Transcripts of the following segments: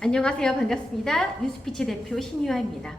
안녕하세요. 반갑습니다. 뉴스피치 대표 신유아입니다.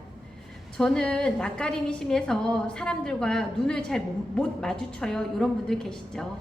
저는 낯가림이 심해서 사람들과 눈을 잘 못 마주쳐요. 이런 분들 계시죠?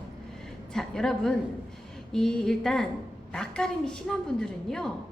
자, 여러분, 이 일단 낯가림이 심한 분들은요.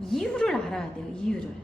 이유를 알아야 돼요. 이유를.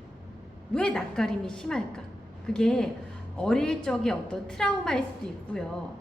왜 낯가림이 심할까? 그게 어릴 적에 어떤 트라우마일 수도 있고요.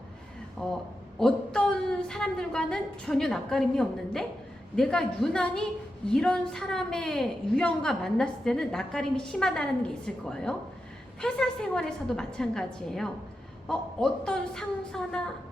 어, 어떤 사람들과는 전혀 낯가림이 없는데 내가 유난히 이런 사람의 유형과 만났을 때는 낯가림이 심하다는 게 있을 거예요. 회사 생활에서도 마찬가지예요. 어, 어떤 상사나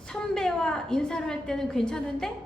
선배와 인사를 할 때는 괜찮은데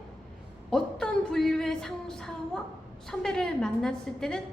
어떤 분류의 상사와 선배를 만났을 때는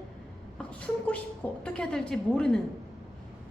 막 숨고 싶고 어떻게 해야 될지 모르는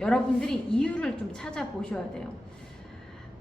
여러분들이 이유를 좀 찾아보셔야 돼요.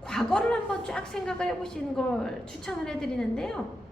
과거를 한번 쫙 생각을 해보시는 걸 추천을 해드리는데요.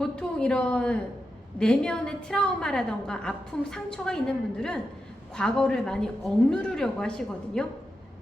보통 이런 내면의 트라우마라던가 아픔, 상처가 있는 분들은 과거를 많이 억누르려고 하시거든요.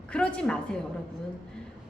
그러지 마세요, 여러분.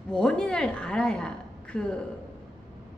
원인을 알아야 그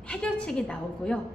해결책이 나오고요.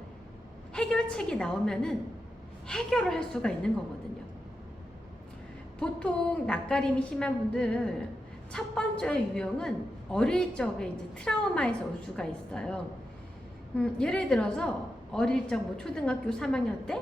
해결책이 나오면은 해결을 할 수가 있는 거거든요. 보통 낯가림이 심한 분들 첫 번째 유형은 어릴 적에 이제 트라우마에서 올 수가 있어요. 음, 예를 들어서 어릴 적 뭐 초등학교 3학년 때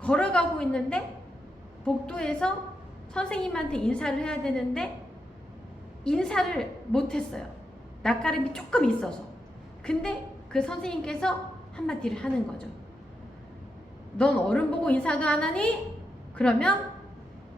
걸어가고 있는데 복도에서 선생님한테 인사를 해야 되는데 인사를 못했어요. 낯가림이 조금 있어서. 근데 그 선생님께서 한마디를 하는 거죠. 넌 어른 보고 인사도 안 하니? 그러면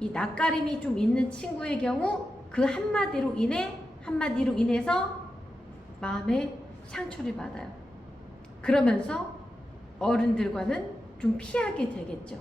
이 낯가림이 좀 있는 친구의 경우 그 한마디로 인해 한마디로 인해서 마음에 상처를 받아요. 그러면서 어른들과는 좀 피하게 되겠죠.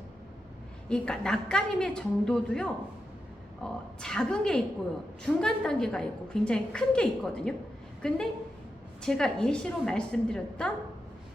이 까- 낯가림의 정도도요, 어, 작은 게 있고요, 중간 단계가 있고 굉장히 큰 게 있거든요. 근데 제가 예시로 말씀드렸던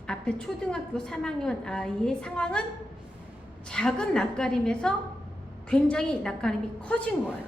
앞에 초등학교 3학년 아이의 상황은 작은 낯가림에서 굉장히 낯가림이 커진 거예요.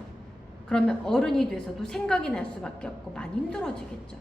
그러면 어른이 돼서도 생각이 날 수밖에 없고 많이 힘들어지겠죠.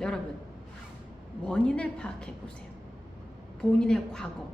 여러분, 원인을 파악해 보세요. 본인의 과거,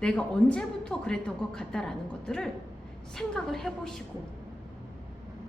내가 언제부터 그랬던 것 같다라는 것들을 생각을 해보시고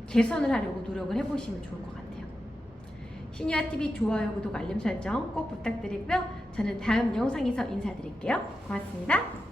개선을 하려고 노력을 해보시면 좋을 것 같아요. 시니아TV 좋아요, 구독, 알림 설정 꼭 부탁드리고요. 저는 다음 영상에서 인사드릴게요. 고맙습니다.